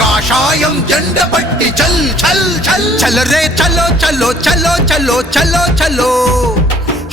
కాషాయం జెండ పట్టి చల్ చల్ చల్. చల్ రే చలో చలో చలో చలో చలో చలో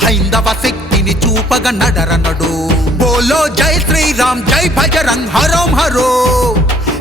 హైందవ శక్తిని చూపగ నడర నడు. బోలో జై శ్రీరామ్ జై భజరంగ్ హరోం హరో.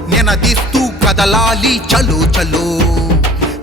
నినదిస్తూ కదలాలి చలో చలో.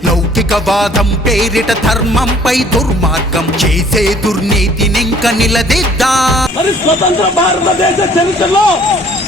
లౌకికవాదం పేరిట ధర్మంపై దుర్మార్గం చేసే దుర్నీతినింక నిలదిద్దా. మరి స్వతంత్ర భారతదేశ చరిత్రలో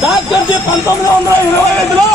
డాక్టర్ పంతొమ్మిది వందల ఇరవై ఐదులో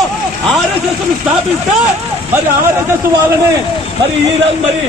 ఆర్ఎస్ఎస్ స్థాపిస్తే మరి ఆర్ఎస్ఎస్ వాళ్ళని మరి ఈ రోజు మరి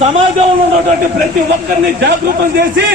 సమాజంలో ఉన్నటువంటి ప్రతి ఒక్కరిని జాగృతం చేసి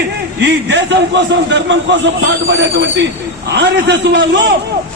ఈ దేశం కోసం ధర్మం కోసం పాటుపడేటువంటి ఆర్ఎస్ఎస్ వాళ్ళు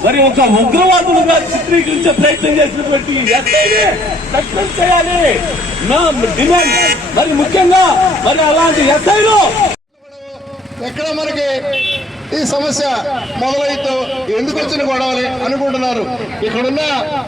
మరి ఒక ఉగ్రవాదులుగా చిత్రీకరించే ప్రయత్నం చేసినటువంటి ఎస్ఐని సస్పెండ్ చేయాలి. నా డిమాండ్. మరి ముఖ్యంగా మరి అలాంటి ఎస్ఐలు ఎక్కడ మనకి ఈ సమస్య మొదలైతో ఎందుకు వచ్చిన గొడవలే అనుకుంటున్నారు? ఇక్కడున్న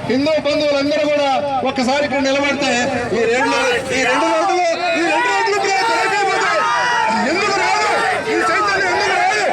హిందూ బంధువులందరూ కూడా ఒక్కసారి ఇక్కడ నిలబడితే ఈ రెండు ఈ రెండు రోడ్లు ఈ రెండు రోడ్లు బ్రేక్ అయిపోతాయి. ఎందుకు రాదు ఈ చైతన్యం ఎందుకు రాదు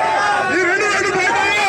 ఈ రెండు రోడ్లు బ్రేక్ అయ్యా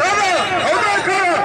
కాదా అవునా కాదా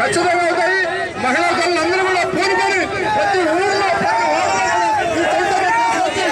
ఖచ్చితంగా అవుతాయి మహిళా తల్లులందరూ కూడా పూనుకొని ప్రతి ఊళ్ళో ప్రతి వాడలో ఈ చైతన్యం తీసుకొచ్చి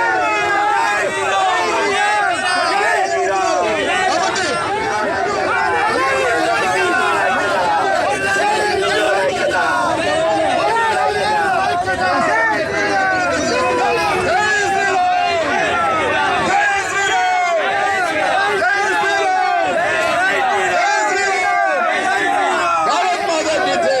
భారత్ మాతా కీ జై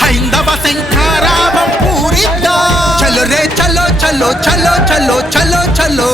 హైందవ శంఖారావం పూరిద్దా చలో రే చలో చలో చలో చలో చలో.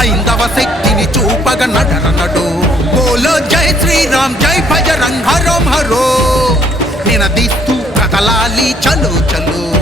హైందవ శక్తిని చూపగ నడర నడు. బోలో జై శ్రీరామ్ జై భజరంగ్ హరోం హరో. నినదిస్తూ కదలాలి చలో చలో.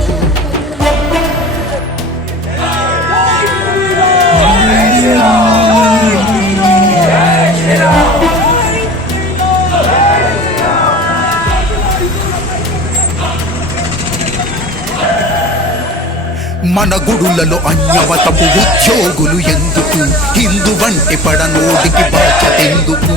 మన గుడులలో అన్యవతపు ఉద్యోగులు ఎందుకు? హిందు వంటి పడనోడికి బాధ్యతెందుకు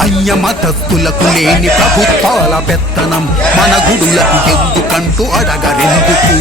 అన్యమతస్థులకు లేని ప్రభుత్వాల పెత్తనం మన గుడులకు ఎందుకంటూ అడగరెందుకు?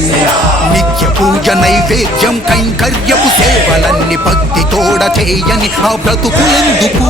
నిత్య పూజ నైవేద్యం కైంకర్యపు సేవలన్ని భక్తి తోడ చేయని ఆ బ్రతుకులెందుకు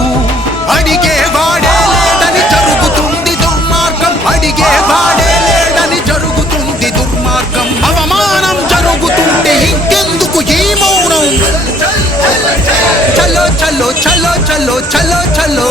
అడిగే వాడే లేడని జరుగుతుంది దుర్మార్గం. అడిగేవాడే చలో చలో చలో చలో చలో చలో.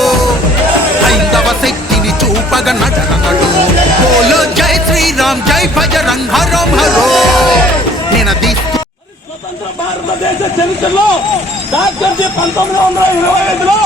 హైందవ శక్తిని చూపగ నటన నడు బోలో జై శ్రీరామ్ జై భజరంగ్ హరం హరో. నినదిస్తూ స్వతంత్ర భారతదేశ చరిత్రలో డాక్టర్జీ పంతొమ్మిది వందల ఇరవై ఐదులో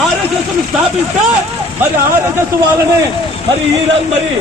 ఆర్ఎస్ఎస్ స్థాపిస్తే మరి ఆర్ఎస్ఎస్ వాళ్ళని మరి ఈ రోజు మరి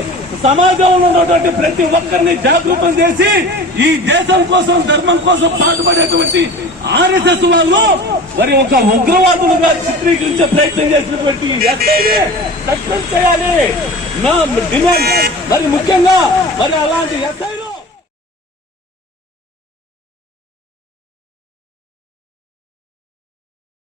సమాజంలో ఉన్నటువంటి ప్రతి ఒక్కరిని జాగృతం చేసి ఈ దేశం కోసం ధర్మం కోసం పాటుపడేటువంటి ఆర్ఎస్ఎస్ వాళ్ళు మరి ఒక ఉగ్రవాదులుగా చిత్రీకరించే ప్రయత్నం చేసినటువంటి ఎస్ఐని సక్సెస్ చేయాలి. నా డిమాండ్. మరి ముఖ్యంగా మరి అలాంటి ఎస్ఐ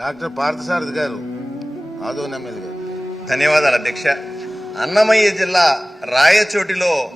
డాక్టర్ పార్థసారథి గారు ఆదో ఎమ్మెల్యే గారు. ధన్యవాదాలు అధ్యక్ష. అన్నమయ్య జిల్లా రాయచోటిలో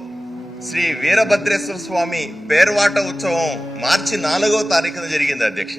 శ్రీ వీరభద్రేశ్వర స్వామి పేర్వాట ఉత్సవం మార్చి నాలుగో తారీఖున జరిగింది అధ్యక్ష.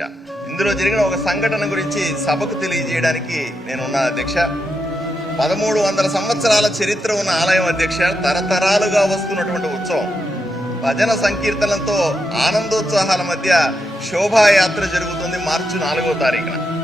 ఇందులో జరిగిన ఒక సంఘటన గురించి సభకు తెలియజేయడానికి నేనున్నా అధ్యక్ష. పదమూడు వందల సంవత్సరాల చరిత్ర ఉన్న ఆలయం అధ్యక్ష తరతరాలుగా వస్తున్నటువంటి ఉత్సవం. భజన సంకీర్తనతో ఆనందోత్సాహాల మధ్య శోభాయాత్ర జరుగుతుంది మార్చి నాలుగో తారీఖున.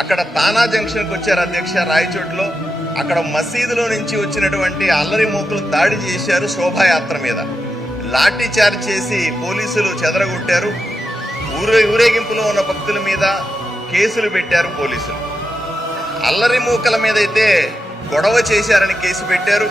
అక్కడ తానా జంక్షన్కి వచ్చారు అధ్యక్ష రాయచోట్లో. అక్కడ మసీదులో నుంచి వచ్చినటువంటి అల్లరి మూకలు దాడి చేశారు శోభాయాత్ర మీద. లాఠీ చార్జ్ చేసి పోలీసులు చెదరగొట్టారు. ఊరే ఊరేగింపులో ఉన్న భక్తుల మీద కేసులు పెట్టారు పోలీసులు. అల్లరి మూకల మీద అయితే గొడవ చేశారని కేసు పెట్టారు.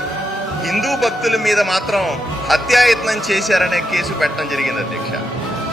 హిందూ భక్తుల మీద మాత్రం హత్యాయత్నం చేశారనే కేసు పెట్టడం జరిగింది అధ్యక్ష.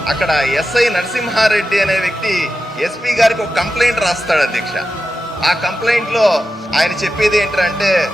అక్కడ ఎస్ఐ నరసింహారెడ్డి అనే వ్యక్తి ఎస్పీ గారికి ఒక కంప్లైంట్ రాస్తాడు అధ్యక్ష. ఆ కంప్లైంట్లో ఆయన చెప్పేది ఏంటంటే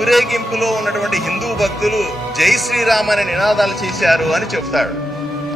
ఊరేగింపులో ఉన్నటువంటి హిందూ భక్తులు జై శ్రీరామ్ అనే నినాదాలు చేశారు అని చెప్తాడు.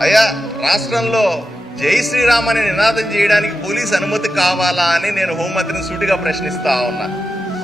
అయ్యా రాష్ట్రంలో జై శ్రీరామ్ అనే నినాదం చేయడానికి పోలీస్ అనుమతి కావాలా అని నేను హోంమంత్రిని సూటిగా ప్రశ్నిస్తా ఉన్నా.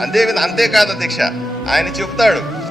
అంతేవిధ అంతేకాదు అధ్యక్ష ఆయన చెప్తాడు.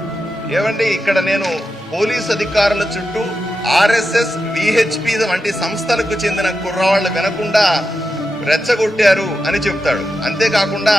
ఏమంటే ఇక్కడ నేను పోలీస్ అధికారుల చుట్టూ ఆర్ఎస్ఎస్ విహెచ్పి వంటి సంస్థలకు చెందిన కుర్రవాళ్ళు వినకుండా రెచ్చగొట్టారు అని చెప్తాడు. అంతేకాకుండా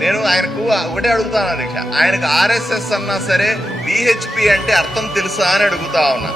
నేను ఆయనకు ఒకటే అడుగుతాను అధ్యక్ష ఆయనకు ఆర్ఎస్ఎస్ అన్నా సరే విహెచ్పి అంటే అర్థం తెలుసా అని అడుగుతా ఉన్నా.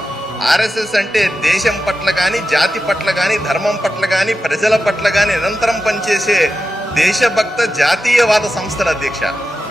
ఆర్ఎస్ఎస్ అంటే దేశం పట్ల కానీ జాతి పట్ల కానీ ధర్మం పట్ల కానీ ప్రజల పట్ల కానీ నిరంతరం పనిచేసే దేశభక్త జాతీయవాద సంస్థల అధ్యక్ష.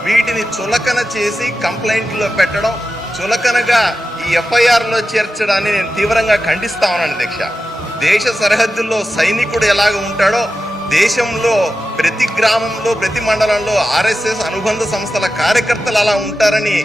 వీటిని చులకన చేసి కంప్లైంట్లో పెట్టడం చులకనగా ఈ ఎఫ్ఐఆర్లో చేర్చడాన్ని నేను తీవ్రంగా ఖండిస్తా ఉన్నాను అధ్యక్ష దేశ సరిహద్దుల్లో సైనికుడు ఎలాగ ఉంటాడో దేశంలో ప్రతి గ్రామంలో ప్రతి మండలంలో ఆర్ఎస్ఎస్ అనుబంధ సంస్థల కార్యకర్తలు అలా ఉంటారని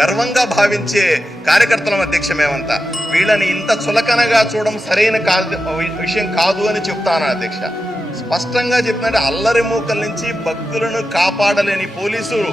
గర్వంగా భావించే కార్యకర్తలం అధ్యక్ష మేమంతా. వీళ్ళని ఇంత చులకనగా చూడడం సరైన కాదు విషయం కాదు అని చెప్తాను అధ్యక్ష స్పష్టంగా చెప్పినట్టు అల్లరి మూకల నుంచి భక్తులను కాపాడలేని పోలీసులు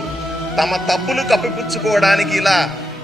తమ తప్పులు కప్పిపుచ్చుకోవడానికి ఇలా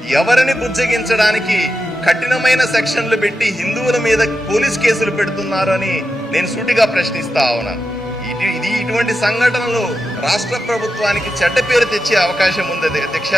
ఎవరిని బుజ్జగించడానికి కఠినమైన సెక్షన్లు పెట్టి హిందువుల మీద పోలీస్ కేసులు పెడుతున్నారు అని నేను సూటిగా ప్రశ్నిస్తా ఉన్నాను ఇది ఇది ఇటువంటి సంఘటనలు రాష్ట్ర ప్రభుత్వానికి చెడ్డ పేరు తెచ్చే అవకాశం ఉంది అధ్యక్ష.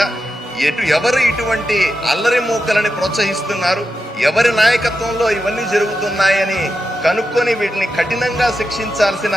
ఎటు ఎవరు ఇటువంటి అల్లరి మూకలని ప్రోత్సహిస్తున్నారు? ఎవరి నాయకత్వంలో ఇవన్నీ జరుగుతున్నాయని కనుక్కొని వీటిని కఠినంగా శిక్షించాల్సిన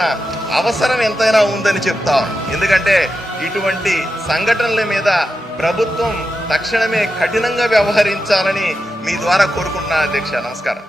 అవసరం ఎంతైనా ఉందని చెప్తా ఎందుకంటే ఇటువంటి సంఘటనల మీద ప్రభుత్వం తక్షణమే కఠినంగా వ్యవహరించాలని మీ ద్వారా కోరుకుంటున్నా అధ్యక్ష నమస్కారం.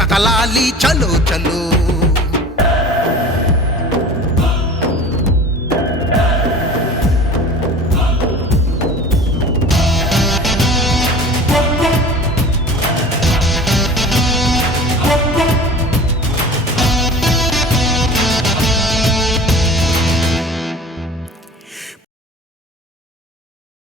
కదలాలి చలో చలో.